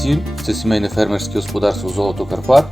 всім! Це сімейне фермерське господарство Золото Карпат.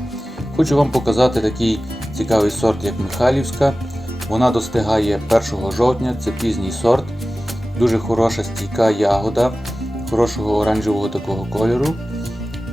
Хочу вам показати такий цікавий сорт, як Михайлівська. Вона достигає 1 жовтня, це пізній сорт. Дуже хороша стійка ягода, хорошого оранжевого такого кольору.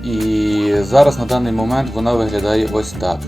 І зараз на даний момент вона виглядає ось так.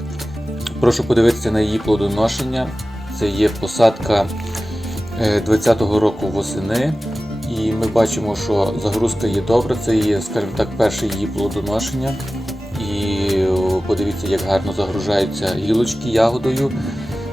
Прошу подивитися на її плодоношення. Це є посадка 20-го року восени. І ми бачимо, що загрузка є добра, це є, скажімо так, перше її плодоношення. І подивіться, як гарно загружаються гілочки ягодою.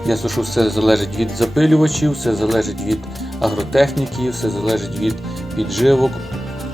Ясно, що все залежить від запилювачів, все залежить від агротехніки, все залежить від підживок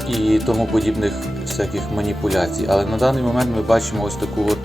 і тому подібних всяких маніпуляцій. Але на даний момент ми бачимо ось таку от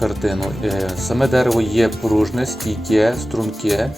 картину. Е, Саме дерево є пружне, стійке, струнке.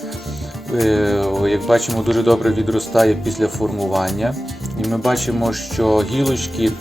Е, Як бачимо, дуже добре відростає після формування. І ми бачимо, що гілочки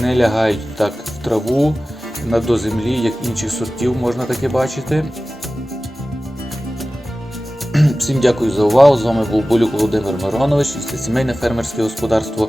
не láгають так в траву до землі, як інших сортів можна таке бачити. Всім дякую за увагу. З вами був Болюк Володимир Миронович і це сімейне фермерське господарство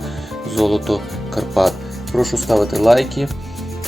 Золото Карпат. Прошу ставити лайки,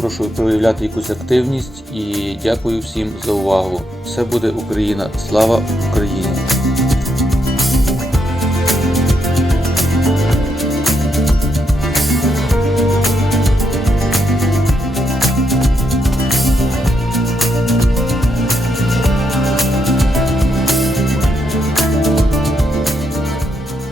прошу проявляти якусь активність і дякую всім за увагу. Все буде Україна! Слава Україні!